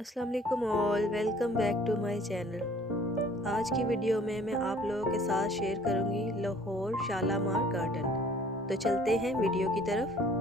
वालेकुम all, welcome back to my channel. आज की वीडियो में मैं आप लोगों के साथ शेयर करूँगी लाहौर शालामार गार्डन। तो चलते हैं वीडियो की तरफ़।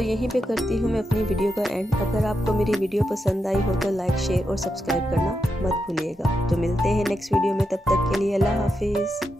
तो यहीं पे करती हूँ मैं अपनी वीडियो का एंड अगर आपको मेरी वीडियो पसंद आई हो तो लाइक शेयर और सब्सक्राइब करना मत भूलिएगा। तो मिलते हैं नेक्स्ट वीडियो में, तब तक के लिए अल्लाह हाफिज़।